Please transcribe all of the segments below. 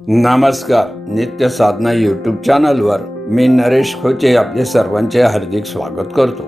नमस्कार नित्य साधना यूट्यूब चॅनलवर मी नरेश खोचे आपले सर्वांचे हार्दिक स्वागत करतो.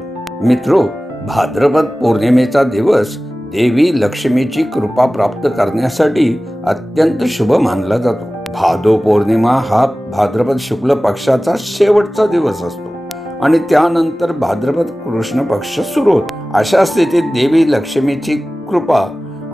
मित्रो भाद्रपद पौर्णिमेचा दिवस देवी लक्ष्मीची कृपा प्राप्त करण्यासाठी अत्यंत शुभ मानला जातो. भादो पौर्णिमा हा भाद्रपद शुक्ल पक्षाचा शेवटचा दिवस असतो आणि त्यानंतर भाद्रपद कृष्ण पक्ष सुरू होतो. अशा स्थितीत देवी लक्ष्मीची कृपा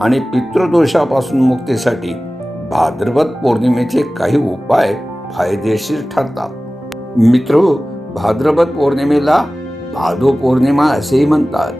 आणि पितृदोषापासून मुक्तीसाठी भाद्रपद पौर्णिमेचे काही उपाय फायदेशीर ठरतात. मित्र भाद्रपद पौर्णिमेला भादो पौर्णिमा असेही म्हणतात.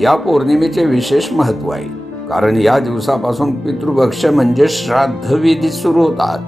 या पौर्णिमेचे विशेष महत्त्व आहे. कारण या दिवसापासून पितृपक्ष म्हणजे श्राद्धविधी सुरू होतात.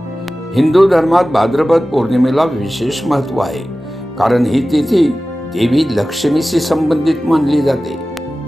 हिंदू धर्मात भाद्रपद पौर्णिमेला विशेष महत्त्व आहे. कारण ही तिथी देवी लक्ष्मीशी संबंधित मानली जाते.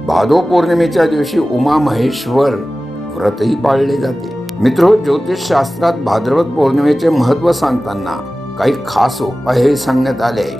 भादो पौर्णिमेच्या दिवशी उमा महेश्वर व्रतही पाळले जाते. मित्र ज्योतिष शास्त्रात पौर्णिमेचे महत्त्व सांगताना काही खास उपायही सांगण्यात आले. आहे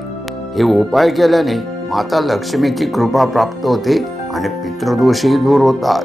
हे उपाय केल्याने माता लक्ष्मीची कृपा प्राप्त होते आणि पितृदोषही दूर होतात.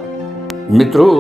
मित्र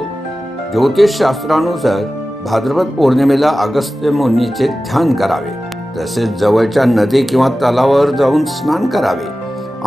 ज्योतिष शास्त्रानुसार भाद्रपद पौर्णिमेला अगस्त्य मुनीचे ध्यान करावे. तसेच जवळच्या नदी किंवा तलावावर जाऊन स्नान करावे.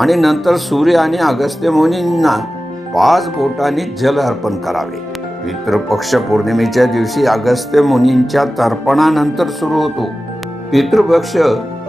आणि नंतर सूर्य आणि अगस्त्य मुनींना पाच बोटांनी जल अर्पण करावे. पितृपक्ष पौर्णिमेच्या दिवशी अगस्त्य मुनींच्या तर्पणानंतर सुरू होतो. पितृपक्ष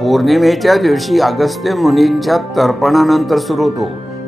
पौर्णिमेच्या दिवशी अगस्त्य मुनींच्या तर्पणानंतर सुरू होतो.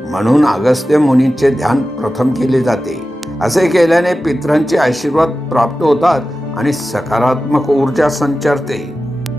म्हणून अगस्त्य मुनींचे ध्यान प्रथम केले जाते. असे केल्याने पित्रांचे आशीर्वाद प्राप्त होतात आणि सकारात्मक ऊर्जा संचारते.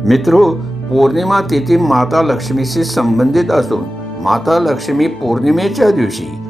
मित्र पौर्णिमा तिथी माता लक्ष्मीशी संबंधित असून माता लक्ष्मी पौर्णिमेच्या दिवशी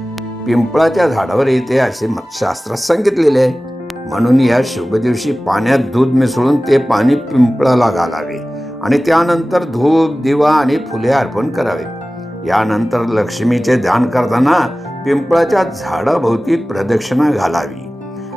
पिंपळाच्या झाडावर येते असे शास्त्रात सांगितलेले आहे. म्हणून या शुभ दिवशी पाण्यात दूध मिसळून ते पाणी पिंपळाला घालावे आणि त्यानंतर धूप दिवा आणि फुले अर्पण करावे. यानंतर लक्ष्मीचे ध्यान करताना पिंपळाच्या झाडाभोवती प्रदक्षिणा घालावी.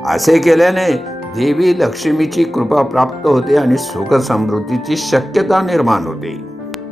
असे केल्याने देवी लक्ष्मीची कृपा प्राप्त होते आणि सुख समृद्धीची शक्यता निर्माण होते.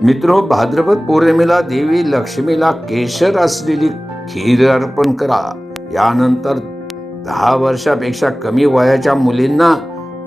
मित्रो भाद्रपद पौर्णिमेला देवी लक्ष्मीला केशर असलेली खीर अर्पण करा. यानंतर दहा वर्षापेक्षा कमी वयाच्या मुलींना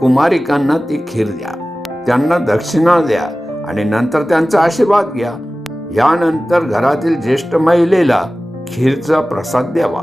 कुमारिकांना ती खीर द्या. त्यांना दक्षिणा द्या आणि नंतर त्यांचा आशीर्वाद घ्या. यानंतर घरातील ज्येष्ठ महिलेला खीरचा प्रसाद द्यावा.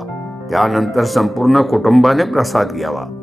त्यानंतर संपूर्ण कुटुंबाने प्रसाद घ्यावा.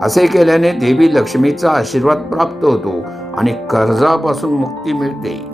असे केल्याने देवी लक्ष्मीचा आशीर्वाद प्राप्त होतो आणि कर्जापासून मुक्ती मिळते.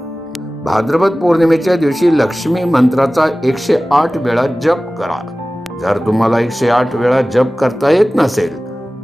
भाद्रपद पौर्णिमेच्या दिवशी लक्ष्मी मंत्राचा एकशे आठ वेळा जप करा. जर तुम्हाला एकशे आठ वेळा जप करता येत नसेल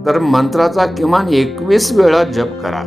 तर मंत्राचा किमान एकवीस वेळा जप करा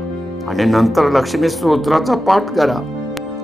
आणि नंतर लक्ष्मी स्तोत्राचा पाठ करा.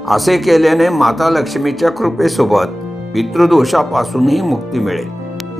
असे केल्याने माता लक्ष्मीच्या कृपेसोबत पितृदोषापासूनही मुक्ती मिळेल.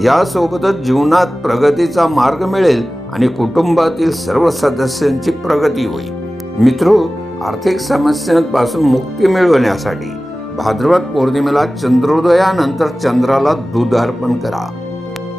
यासोबतच जीवनात प्रगतीचा मार्ग मिळेल आणि कुटुंबातील सर्व सदस्यांची प्रगती होईल. मित्रो आर्थिक समस्यांपासून मुक्ती मिळवण्यासाठी भाद्रपद पौर्णिमेला चंद्रोदयानंतर चंद्राला दूध अर्पण करा.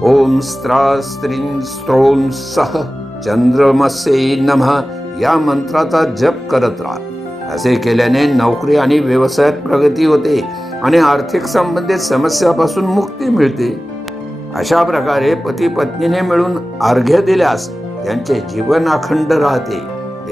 ओम स्त्रा स्त्रीं स्त्रोम सह चंद्रमसे नमः या मंत्राचा जप करत राहा. असे केल्याने नोकरी आणि व्यवसायात प्रगती होते आणि आर्थिक संबंधित समस्यापासून मुक्ती मिळते. अशा प्रकारे पती पत्नीने मिळून अर्घ्य दिल्यास त्यांचे जीवन अखंड राहते.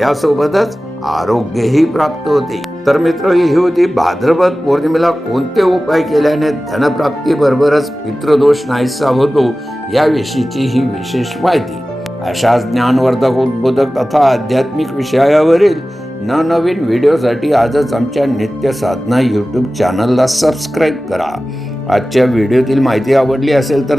यासोबतच आरोग्यही प्राप्त होते. तर मित्र ही होती भाद्रपद पौर्णिमेला कोणते उपाय केल्याने धनप्राप्ती बरोबरच पितृदोष नाहीसा होतो याविषयीची ही विशेष माहिती. अशा ज्ञानवर्धक उद्बोधक तथा आध्यात्मिक विषयावरील नवनवीन व्हिडिओसाठी आजच आमच्या नित्य साधना यूट्यूब चॅनलला सबस्क्राईब करा. आजच्या व्हिडिओतील माहिती आवडली असेल तर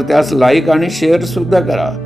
त्यास लाईक आणि शेअर सुद्धा करा.